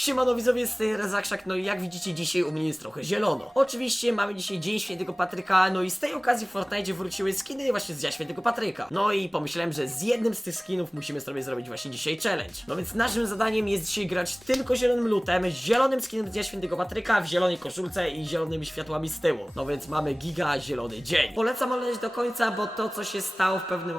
Siemano widzowie, z tej Rezakrzak, no i jak widzicie dzisiaj u mnie jest trochę zielono. Oczywiście mamy dzisiaj Dzień Świętego Patryka, no i z tej okazji w Fortnite wróciły skiny właśnie z Dnia Świętego Patryka. No i pomyślałem, że z jednym z tych skinów musimy sobie zrobić właśnie dzisiaj challenge. No więc naszym zadaniem jest dzisiaj grać tylko zielonym lutem, zielonym skinem z Dnia Świętego Patryka, w zielonej koszulce i zielonymi światłami z tyłu. No więc mamy giga zielony dzień. Polecam oglądać do końca, bo to co się stało w pewnym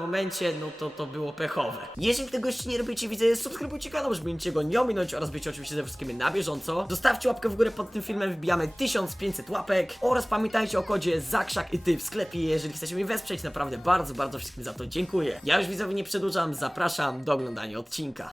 momencie, no to to było pechowe. Jeżeli tego jeszcze nie robicie, widzę, subskrybujcie kanał, żeby będziecie go nie ominąć oraz bycie oczywiście ze wszystkimi na bieżąco. Zostawcie łapkę w górę pod tym filmem, wbijamy 1500 łapek oraz pamiętajcie o kodzie ZAKRZAK i ty w sklepie, jeżeli chcecie mnie wesprzeć, naprawdę bardzo, bardzo wszystkim za to dziękuję. Ja już widzowie nie przedłużam, zapraszam do oglądania odcinka.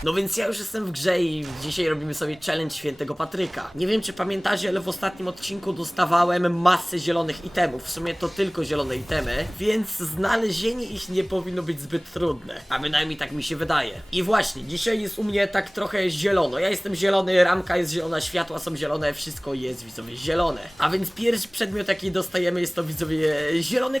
No więc ja już jestem w grze i dzisiaj robimy sobie challenge świętego Patryka. Nie wiem czy pamiętacie, ale w ostatnim odcinku dostawałem masę zielonych itemów. W sumie to tylko zielone itemy, więc znalezienie ich nie powinno być zbyt trudne. A bynajmniej tak mi się wydaje. I właśnie, dzisiaj jest u mnie tak trochę zielono. Ja jestem zielony, ramka jest zielona, światła są zielone, wszystko jest widzowie zielone. A więc pierwszy przedmiot jaki dostajemy jest to widzowie zielony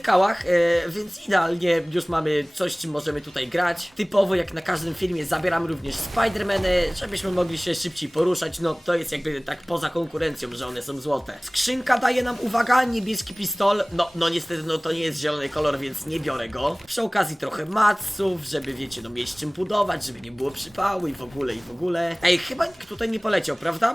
kałach, e, więc idealnie już mamy coś czym możemy tutaj grać. Typowo jak na każdym filmie zabieramy również Spidermany, żebyśmy mogli się szybciej poruszać, no to jest jakby tak poza konkurencją, że one są złote. Skrzynka daje nam, uwaga, niebieski pistol, no, no niestety no to nie jest zielony kolor, więc nie biorę go. Przy okazji trochę matsów, żeby wiecie, no mieć czym budować, żeby nie było przypału i w ogóle, i w ogóle. Ej, chyba nikt tutaj nie poleciał, prawda?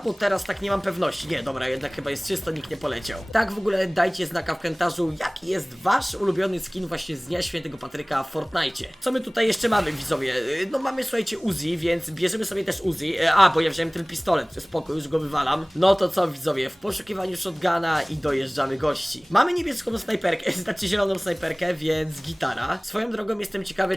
Bo teraz tak nie mam pewności. Nie, dobra, jednak chyba jest czysto, nikt nie poleciał. Tak w ogóle dajcie znaka w komentarzu, jaki jest wasz ulubiony skin właśnie z Dnia Świętego Patryka w Fortnite. Co my tutaj jeszcze mamy, widzowie? Y, No mamy, słuchajcie, Uzi, więc bierzemy sobie też Uzi. E, A, bo ja wziąłem ten pistolet, spoko, już go wywalam. No to co, widzowie, w poszukiwaniu shotguna i dojeżdżamy gości. Mamy niebieską snajperkę, znaczy zieloną snajperkę, więc gitara. Swoją drogą jestem ciekawy,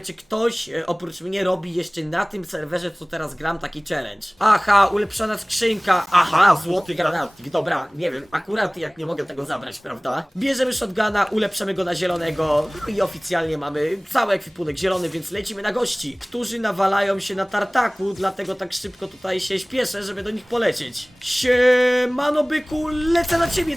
czy ktoś e, oprócz mnie robi jeszcze na tym serwerze, co teraz gram, taki challenge. Aha, ulepszona skrzynka. Aha, złoty granatnik. Dobra, nie wiem, akurat jak nie mogę tego zabrać, prawda? Bierzemy shotguna, ulepszamy go na zielonego no i oficjalnie mamy cały ekwipunek zielony, więc lecimy na gości, którzy nawalają się na tartaku, dlatego tak szybko tutaj się śpieszę, żeby do nich polecieć. Siemano byku, lecę na ciebie,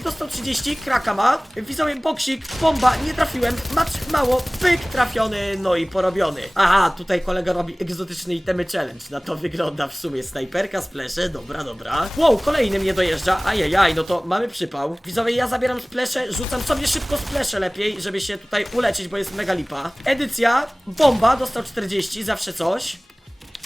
dostał 30, kraka ma. Widzowie, boksik, bomba, nie trafiłem, macz mało, pyk, trafiony, no i porobiony. Aha, tutaj kolega robi egzotyczny itemy challenge, na to wygląda w sumie snajperka, splesze, dobra, dobra. Wow, kolejny mnie dojeżdża, ajajaj, no to mamy przypał. Widzowie, ja zabieram splesze, rzucam sobie szybko splesze lepiej, żeby się tutaj ulecieć, bo jest mega lipa. Edycja, bomba, dostał 40, zawsze coś.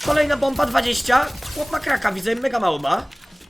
Kolejna bomba 20. Chłop ma kraka, widzę, mega mało ma.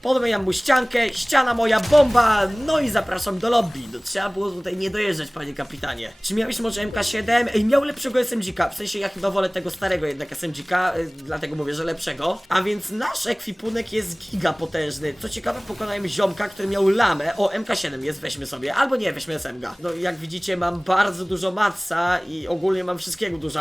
Podmieniam mu ściankę, ściana moja, bomba, no i zapraszam do lobby. No, trzeba było tutaj nie dojeżdżać, panie kapitanie. Czy miałeś może MK7? Ej, miał lepszego SMG-ka, w sensie ja chyba wolę tego starego jednak SMG-ka, y, dlatego mówię, że lepszego. A więc nasz ekwipunek jest giga potężny. Co ciekawe, pokonałem ziomka, który miał lamę. O, MK7 jest, weźmy sobie, albo nie, weźmy SMG. No jak widzicie, mam bardzo dużo matsa i ogólnie mam wszystkiego, dużo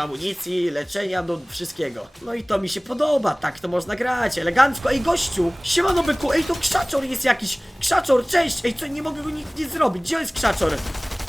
amunicji, leczenia, no wszystkiego. No i to mi się podoba, tak to można grać, elegancko. Ej, gościu, siemano byku, ej, to krzaczor jest jakiś, krzaczor, cześć, ej, co, nie mogę go nic, nic zrobić, gdzie jest krzaczor?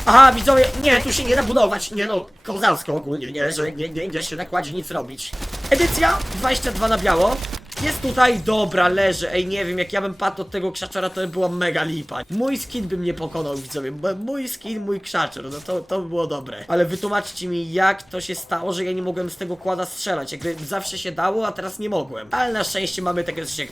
Aha, widzowie, nie, tu się nie da budować, nie no, kozacko ogólnie, nie, że nie, nie idzie się nakładzie nic robić. Edycja 22 na biało. Jest tutaj, dobra, leży, ej, nie wiem, jak ja bym padł od tego krzaczora, to by była mega lipa. Mój skin by mnie pokonał, widzowie, mój skin, mój krzaczor, no to, to by było dobre. Ale wytłumaczcie mi, jak to się stało, że ja nie mogłem z tego kłada strzelać, jakby zawsze się dało, a teraz nie mogłem. Ale na szczęście mamy takie coś jak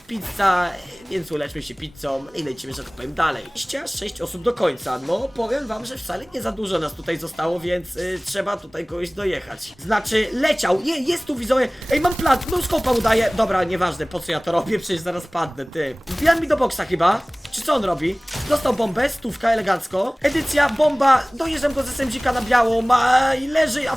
pizza, więc uleczmy się pizzą i lecimy, że tak powiem, dalej. Iście 6 osób do końca, no powiem wam, że wcale nie za dużo nas tutaj zostało, więc y, trzeba tutaj kogoś dojechać. Znaczy, leciał, nie, jest tu widzowie, ej, mam plan, no skopa udaje, dobra, nieważne, po co ja to robię, przecież zaraz padnę, ty. Wbijam mi do boksa chyba, czy co on robi? Dostał bombę, stówka elegancko. Edycja, bomba, dojeżdżam go ze SMG-ka na biało, ma i leży, a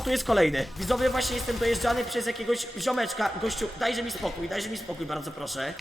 tu jest kolejny. Widzowie, właśnie jestem dojeżdżany przez jakiegoś ziomeczka. Gościu, dajże mi spokój, dajże mi spokój, bardzo proszę.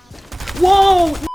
Wow!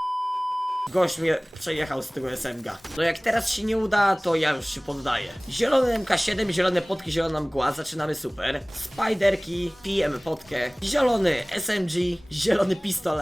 Gość mnie przejechał z tego SMG. No jak teraz się nie uda, to ja już się poddaję. Zielony MK7, zielone potki, zielona mgła, zaczynamy super. Spiderki, pijemy potkę. Zielony SMG, zielony pistol,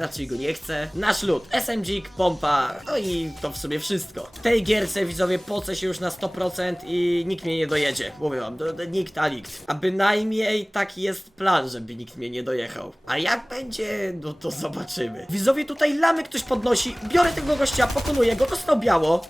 raczej go nie chcę. Nasz lód, SMG, pompa, no i to w sumie wszystko. W tej gierce widzowie pocę się już na 100% i nikt mnie nie dojedzie. Mówię wam, do, nikt a nikt. A bynajmniej taki jest plan, żeby nikt mnie nie dojechał. A jak będzie, no to zobaczymy. Widzowie tutaj lamy ktoś podnosi, biorę tego gościa, pokonuję go, dostał biało.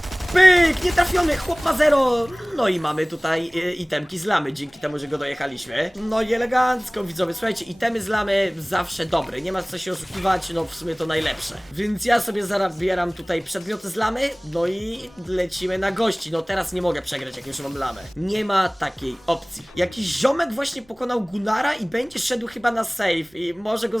Pyk, nietrafiony, chłop ma zero. No i mamy tutaj y, itemki z lamy, dzięki temu, że go dojechaliśmy. No i elegancko, widzowie. Słuchajcie, itemy z lamy zawsze dobre, nie ma co się oszukiwać, no w sumie to najlepsze. Więc ja sobie zabieram tutaj przedmioty z lamy, no i lecimy na gości. No teraz nie mogę przegrać, jak już mam lamę. Nie ma takiej opcji. Jakiś ziomek właśnie pokonał Gunara i będzie szedł chyba na save i może go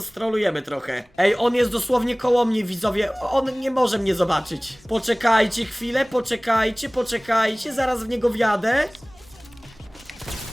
strolujemy trochę. Ej, on jest dosłownie koło mnie, widzowie. On nie może mnie zobaczyć. Poczekajcie chwilę, poczekajcie, poczekajcie, zaraz w niego wjadę.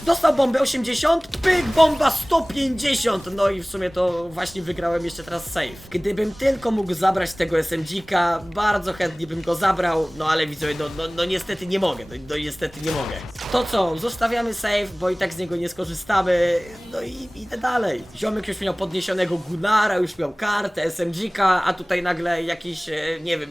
Dostał bombę 80, pyk, bomba 150, no i w sumie to właśnie wygrałem jeszcze teraz save. Gdybym tylko mógł zabrać tego SMG-ka, bardzo chętnie bym go zabrał, no ale widzowie, no, no, no niestety nie mogę, no, no niestety nie mogę. To co, zostawiamy save, bo i tak z niego nie skorzystamy, no i idę dalej. Ziomek już miał podniesionego Gunara, już miał kartę, SMG-ka, a tutaj nagle jakiś, e, nie wiem,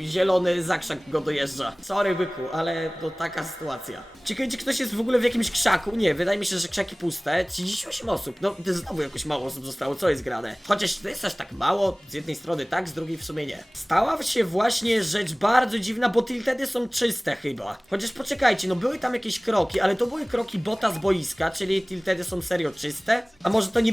zielony zakrzak go dojeżdża. Sorry byku, ale to taka sytuacja. Ciekawe, czy ktoś jest w ogóle w jakimś krzaku? Nie, wydaje mi się, że krzaki puste. 38 osób. No, znowu jakoś mało osób zostało. Co jest grane? Chociaż to jest aż tak mało. Z jednej strony tak, z drugiej w sumie nie. Stała się właśnie rzecz bardzo dziwna, bo tiltedy są czyste chyba. Chociaż poczekajcie, no były tam jakieś kroki, ale to były kroki bota z boiska, czyli tiltedy są serio czyste. A może to nie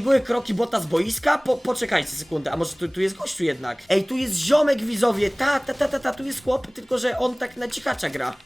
były kroki bota z boiska? Po, poczekajcie sekundę, a może tu, tu jest gościu jednak? Ej, tu jest ziomek widzowie. Ta, ta, ta, ta, ta, tu jest chłop, tylko że on tak na cichacza gra.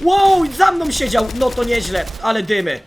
Wow, za mną siedział! No to nieźle, ale dymy.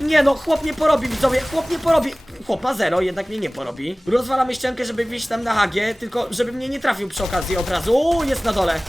Nie no, chłop nie porobi, widzowie, chłop nie porobi. Chłop ma zero, jednak mnie nie porobi. Rozwalamy ściankę, żeby wyjść tam na hagie, tylko żeby mnie nie trafił przy okazji od razu. O, jest na dole.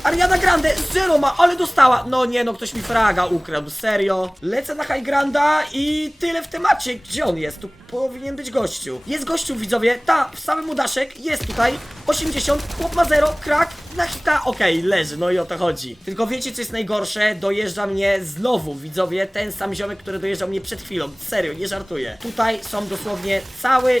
Ariana Grande, zero ma, ale dostała. No nie no, ktoś mi fraga ukradł, serio. Lecę na High Granda i tyle w temacie. Gdzie on jest? Tu powinien być gościu. Jest gościu, widzowie, ta, w samym udaszek, jest tutaj. 80, chłop ma zero, krak, na hita, okej, leży, no i o to chodzi. Tylko wiecie, co jest najgorsze? Dojeżdża mnie znowu, widzowie, ten sam ziomek, który dojeżdżał mnie przed chwilą. Serio, nie żartuję. Tutaj są dosłownie cały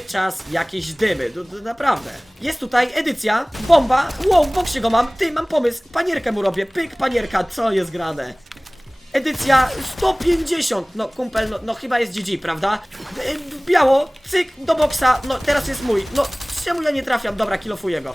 czas jakieś dymy, d- naprawdę. Jest tutaj edycja, bomba, wow, w boksie go mam, ty, mam pomysł, panierkę mu robię, pyk, panierka, co jest grane? Edycja 150! No kumpel, no, no chyba jest GG, prawda? E, Biało, cyk, do boksa, no teraz jest mój. No czemu ja nie trafiam? Dobra, kilofuję go.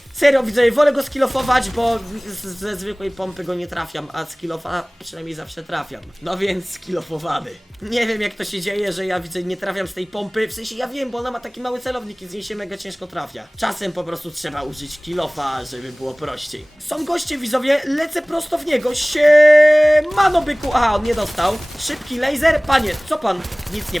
Serio, widzę, wolę go skilofować, bo ze zwykłej pompy go nie trafiam, a z kilofa przynajmniej zawsze trafiam. No więc skilofowany. Nie wiem jak to się dzieje, że ja widzę nie trafiam z tej pompy, w sensie ja wiem, bo ona ma taki mały celownik i z niej się mega ciężko trafia. Czasem po prostu trzeba użyć kilofa, żeby było prościej. Są goście widzowie, lecę prosto w niego, siemano byku, aha, on nie dostał. Szybki laser, panie, co pan, nic nie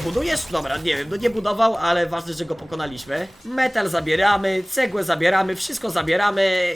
budujesz? Dobra, nie wiem, no nie budował, ale ważne, że go pokonaliśmy. Metal zabieramy, cegłę zabieramy, wszystko zabieramy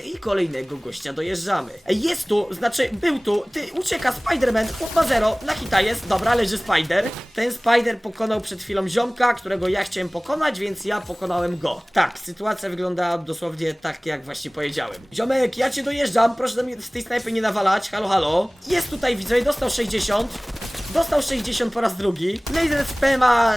i kolejnego gościa dojeżdżamy. Jest tu, znaczy był tu, ty, ucieka Spider-Man, chłop ma zero, na hita jest, dobra, leży Spider. Ten Spider pokonał przed chwilą ziomka, którego ja chciałem pokonać, więc ja pokonałem go. Tak, sytuacja wygląda dosłownie tak, jak właśnie powiedziałem. Ziomek, ja cię dojeżdżam, proszę do mnie z tej snajpy nie nawalać, halo, halo. Jest tutaj, widzę, dostał 60. Dostał 60 po raz drugi. Laser spema,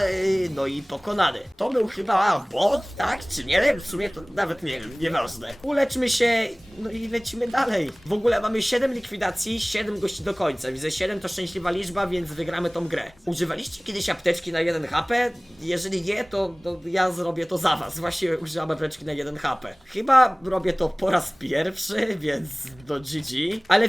yy, no i pokonany. To był chyba bot, tak? Czy nie wiem? W sumie to nawet nie wiem, nieważne. Uleczmy się, no i lecimy dalej. W ogóle mamy 7 likwidacji, 7 gości do końca. Widzę 7 to szczęśliwa liczba, więc wygramy tą grę. Używaliście kiedyś apteczki na 1 HP? Jeżeli nie, to, to ja zrobię to za was. Właśnie używam apteczki na 1 HP. Chyba robię to po raz pierwszy, więc do GG. Ale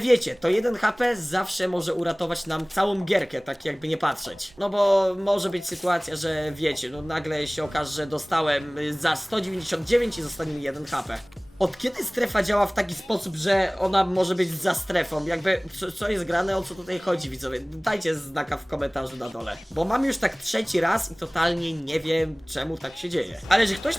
wiecie, to 1 HP zawsze może uratować nam całą gierkę, tak jakby nie patrzeć. No bo może być sytuacja, że wiecie, no nagle się okaże, że dostałem y, za 199 i zostanie mi 1 HP. Od kiedy strefa działa w taki sposób, że ona może być za strefą? Jakby, co, co jest grane, o co tutaj chodzi, widzowie? Dajcie znaka w komentarzu na dole. Bo mam już tak trzeci raz i totalnie nie wiem, czemu tak się dzieje. Ale że ktoś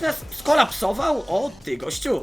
nas skolapsował? O, ty gościu!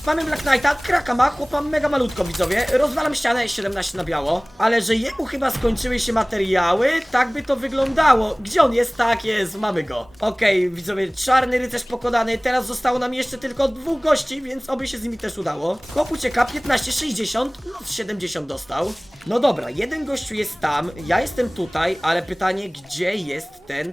Spamy Black Knighta, kraka ma, chłop ma mega malutko widzowie, rozwalam ścianę, 17 na biało, ale że jemu chyba skończyły się materiały, tak by to wyglądało. Gdzie on jest? Tak jest, mamy go. Okej, widzowie, czarny rycerz pokonany, teraz zostało nam jeszcze tylko dwóch gości, więc oby się z nimi też udało. Chłop ucieka, 15, 60, no 70 dostał. No dobra, jeden gościu jest tam, ja jestem tutaj, ale pytanie, gdzie jest ten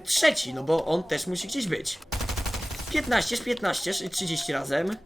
trzeci, no bo on też musi gdzieś być. 15, 15, 30 razem.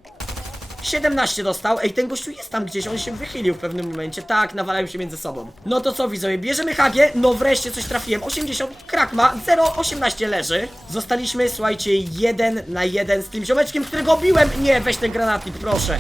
17 dostał. Ej, ten gościu jest tam gdzieś, on się wychylił w pewnym momencie. Tak, nawalają się między sobą. No to co widzowie, bierzemy Hagię. No wreszcie coś trafiłem. 80, krak ma, 0, 18 leży. Zostaliśmy, słuchajcie, jeden na jeden z tym ziomeczkiem, którego biłem. Nie, weź ten granatnik, proszę.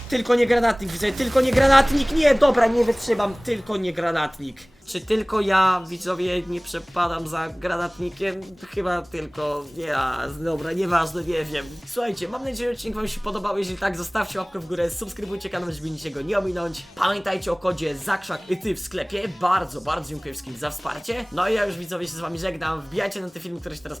tylko nie granatnik, widzę, tylko nie granatnik, nie, dobra, nie wytrzymam, tylko nie granatnik. Czy tylko ja, widzowie, nie przepadam za granatnikiem? Chyba tylko ja, dobra, nieważne, nie wiem. Słuchajcie, mam nadzieję, że odcinek wam się podobał, jeżeli tak, zostawcie łapkę w górę, subskrybujcie kanał, żeby niczego nie ominąć. Pamiętajcie o kodzie ZAKRZAK i ty w sklepie, bardzo, bardzo dziękuję wszystkim za wsparcie. No i ja już widzowie się z wami żegnam, wbijajcie na te filmy, które się teraz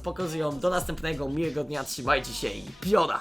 pokazują, do następnego, miłego dnia, trzymajcie się i piona!